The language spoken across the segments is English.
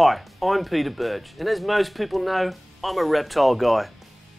Hi, I'm Peter Birch, and as most people know, I'm a reptile guy.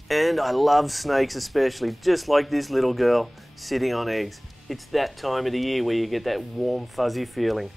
And I love snakes especially, just like this little girl sitting on eggs. It's that time of the year where you get that warm, fuzzy feeling.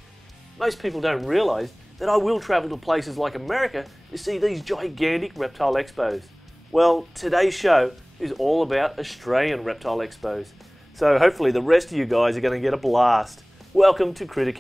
Most people don't realise that I will travel to places like America to see these gigantic reptile expos. Well, today's show is all about Australian reptile expos. So hopefully the rest of you guys are going to get a blast. Welcome to Critter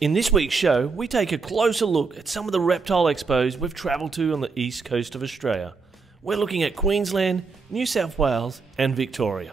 In this week's show, we take a closer look at some of the reptile expos we've travelled to on the east coast of Australia. We're looking at Queensland, New South Wales, and Victoria.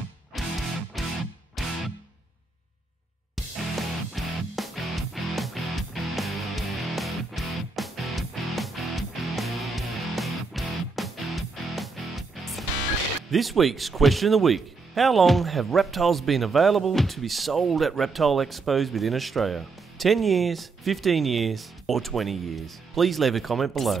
This week's question of the week How long have reptiles been available to be sold at reptile expos within Australia? 10 years, 15 years, or 20 years? Please leave a comment below.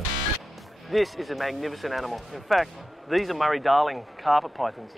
This is a magnificent animal. In fact, these are Murray Darling carpet pythons.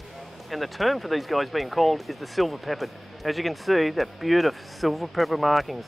And the term for these guys being called is the silver peppered. As you can see, that beautiful silver pepper markings.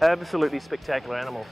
Absolutely spectacular animals.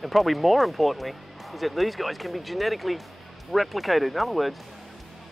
And probably more importantly, is that these guys can be genetically replicated. In other words,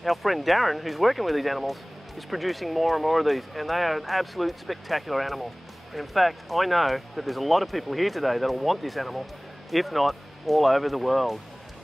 our friend Darren, who's working with these animals, is producing more and more of these, and they are an absolute spectacular animal. In fact, I know that there's a lot of people here today that'll want this animal, if not all over the world.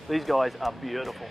These guys are beautiful.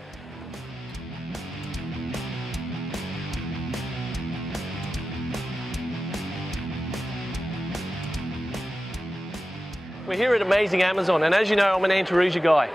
We're here at Amazing Amazon, and as you know, I'm an Antaresia guy.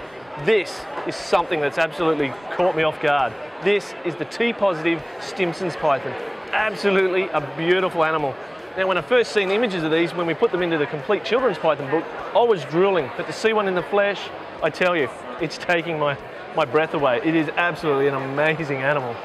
This is something that's absolutely caught me off guard. This is the T-positive Stimson's python. Absolutely a beautiful animal. Now, when I first seen images of these, when we put them into the complete children's python book, I was drooling. But to see one in the flesh, I tell you, it's taking my, my breath away. It is absolutely an amazing animal.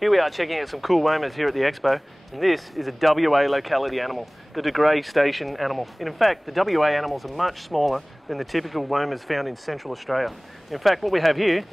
Here we are checking out some cool womas here at the expo, and this is a WA locality animal, the De Grey Station animal. And in fact, the WA animals are much smaller than the typical womas found in Central Australia. In fact, what we have here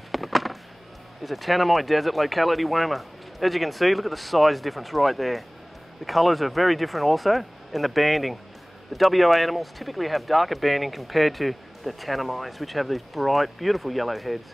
is a Tanami Desert locality woma. As you can see, look at the size difference right there. The colours are very different also, and the banding. The WA animals typically have darker banding compared to the Tanamis, which have these bright, beautiful yellow heads.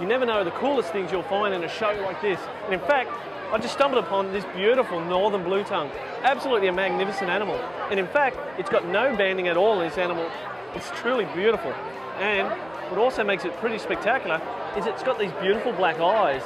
You never know the coolest things you'll find in a show like this. And in fact, I just stumbled upon this beautiful northern blue tongue. Absolutely a magnificent animal. And in fact, it's got no banding at all this animal. It's truly beautiful. And what also makes it pretty spectacular is it's got these beautiful black eyes.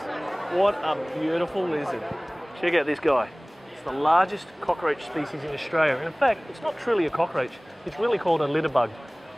What a beautiful lizard. Check out this guy. It's the largest cockroach species in Australia. And in fact, it's not truly a cockroach. It's really called a litterbug.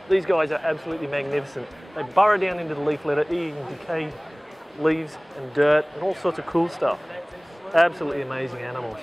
These guys are absolutely magnificent. They burrow down into the leaf litter, eating decayed leaves and dirt and all sorts of cool stuff. Absolutely amazing animals.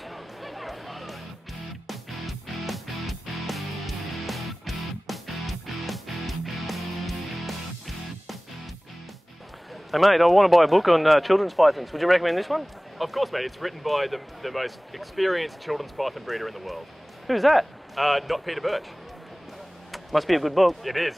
Hey mate, I want to buy a book on uh, children's pythons. Would you recommend this one? Of course, mate. It's written by the, the most experienced children's python breeder in the world. Who's that? Uh, not Peter Birch. Must be a good book. It is.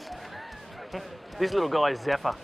This little guy is Zephyr.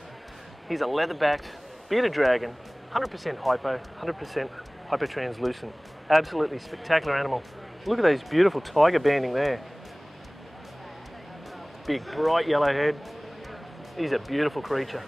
He's a leather-backed bearded dragon, 100% hypo, 100% hypertranslucent. Absolutely spectacular animal. Look at those beautiful tiger banding there. Big bright yellow head. He's a beautiful creature.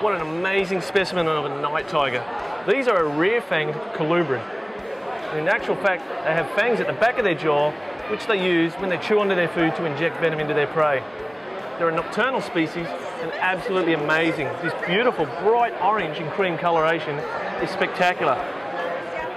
What an amazing specimen of a night tiger. These are a rear-fanged colubrid. In actual fact, they have fangs at the back of their jaw, which they use when they chew onto their food to inject venom into their prey. They're a nocturnal species and absolutely amazing. This beautiful bright orange and cream coloration is spectacular.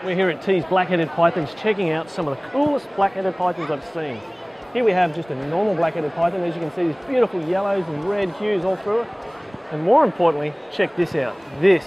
We're here at T's Black-Headed Pythons checking out some of the coolest black-headed pythons I've seen. Here we have just a normal black-headed python. As you can see, these beautiful yellows and red hues all through it. And more importantly, check this out. This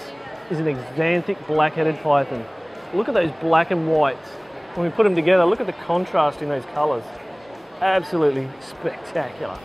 is an axanthic black-headed python. Look at those black and whites. When we put them together, look at the contrast in those colours. Absolutely spectacular.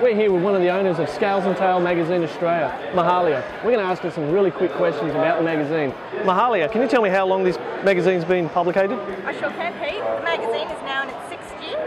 We're here with one of the owners of Scales and Tail Magazine Australia, Mahalia. We're going to ask her some really quick questions about the magazine. Mahalia, can you tell me how long this magazine's been publicated? I sure can, Pete. The magazine is now in its sixth year.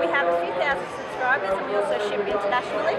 We have a few thousand subscribers and we also ship internationally.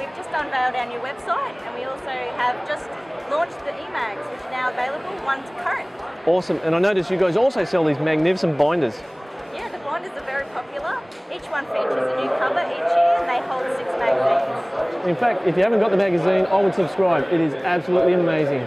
We've just unveiled our new website and we also have just launched the e-mags, which are now available, one to current. Awesome, and I noticed you guys also sell these magnificent binders. Yeah, the binders are very popular. Each one features a new cover each year and they hold six. In fact, if you haven't got the magazine, I would subscribe. It is absolutely amazing.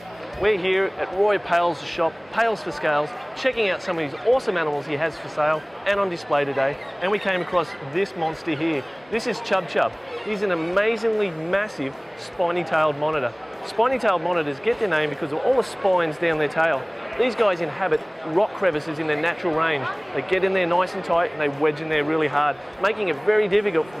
We're here at Roy Pales' shop, Pales for Scales, checking out some of these awesome animals he has for sale and on display today. And we came across this monster here. This is Chub Chub. He's an amazingly massive spiny-tailed monitor. Spiny-tailed monitors get their name because of all the spines down their tail. These guys inhabit rock crevices in their natural range. They get in there nice and tight and they wedge in there really hard, making it very difficult for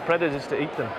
predators to eat them.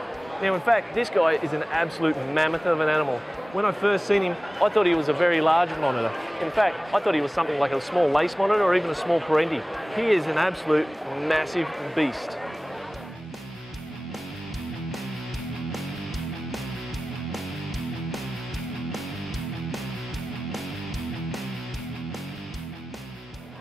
Now, in fact, this guy is an absolute mammoth of an animal. When I first seen him, I thought he was a very large monitor. In fact, I thought he was something like a small lace monitor or even a small perentie. He is an absolute massive beast.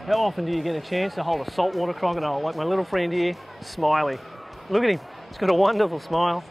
How often do you get a chance to hold a saltwater crocodile like my little friend here, Smiley? Look at him, he's got a wonderful smile.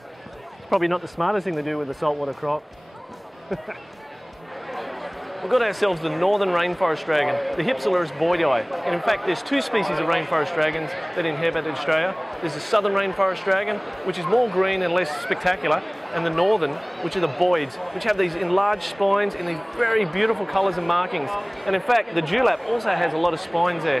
Probably not the smartest thing to do with a saltwater croc. We've got ourselves the northern rainforest dragon, the Hypsilurus boydii. And in fact, there's two species of rainforest dragons that inhabit Australia. There's the southern rainforest dragon, which is more green and less spectacular, and the northern, which are the boids, which have these enlarged spines and these very beautiful colours and markings. And in fact, the dewlap also has a lot of spines there.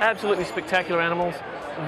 Absolutely spectacular animals,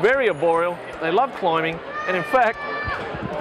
very arboreal, they love climbing, and in fact,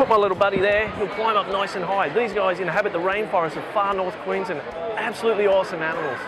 my little buddy there, he'll climb up nice and high. These guys inhabit the rainforest of far north Queensland. Absolutely awesome animals.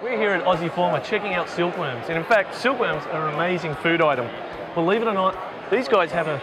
We're here at Aussie Former checking out silkworms. And in fact, silkworms are an amazing food item. Believe it or not, these guys have a,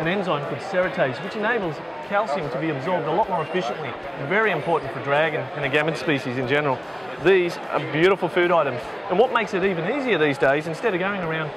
an enzyme called seratase, which enables calcium to be absorbed a lot more efficiently. Very important for dragon and agamid species in general. These are beautiful food items. And what makes it even easier these days, instead of going around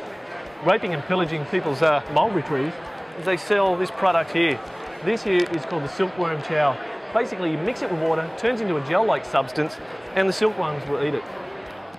raping and pillaging people's uh, mulberry trees, is they sell this product here. This here is called the silkworm chow. Basically, you mix it with water, turns into a gel-like substance, and the silkworms will eat it.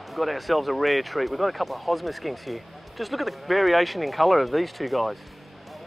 We've got ourselves a rare treat. We've got a couple of Hosmer skinks here. Just look at the variation in colour of these two guys.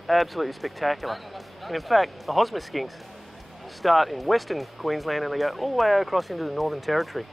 Absolutely spectacular. And in fact, the Hosmer skinks start in western Queensland and they go all the way across into the Northern Territory.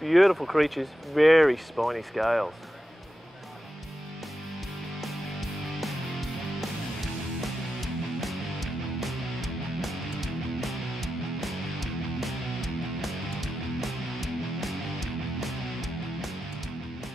Beautiful creatures, very spiny scales.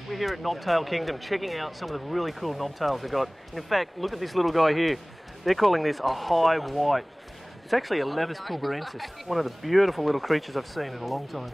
We're here at Knobtail Kingdom checking out some of the really cool knobtails they've got. In fact, look at this little guy here. They're calling this a high white. It's actually a levis pilbarensis, one of the beautiful little creatures I've seen in a long time.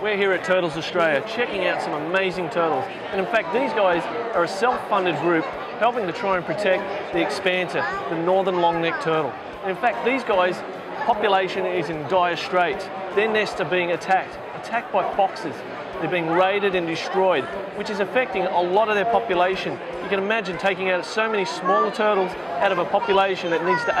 We're here at Turtles Australia checking out some amazing turtles. And in fact, these guys are a self-funded group helping to try and protect the expansa, the northern long-necked turtle. And in fact, these guys, population is in dire straits. Their nests are being attacked, attacked by foxes. They're being raided and destroyed, which is affecting a lot of their population. You can imagine taking out so many smaller turtles out of a population that needs to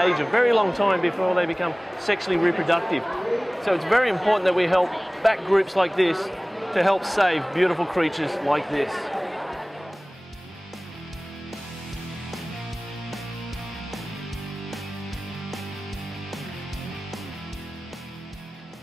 age a very long time before they become sexually reproductive. So it's very important that we help back groups like this to help save beautiful creatures like this.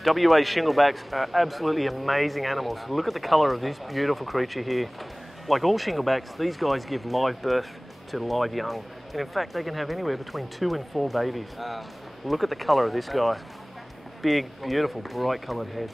WA shinglebacks are absolutely amazing animals. Look at the colour of this beautiful creature here. Like all shinglebacks, these guys give live birth to live young. And in fact, they can have anywhere between two and four babies. Look at the colour of this guy. Big, beautiful, bright coloured head.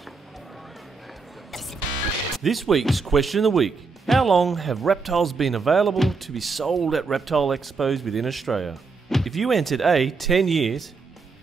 This week's question of the week How long have reptiles been available to be sold at reptile expos within Australia? If you answered A, 10 years,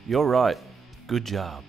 You're right. Good job.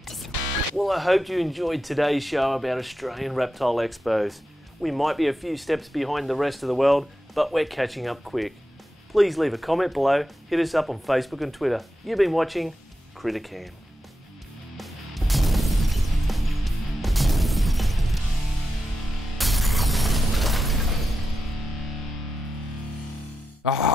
Well, I hope you enjoyed today's show about Australian reptile expos. We might be a few steps behind the rest of the world, but we're catching up quick. Please leave a comment below, hit us up on Facebook and Twitter. You've been watching CrittaCam.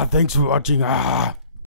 Ah, thanks for watching. Ah.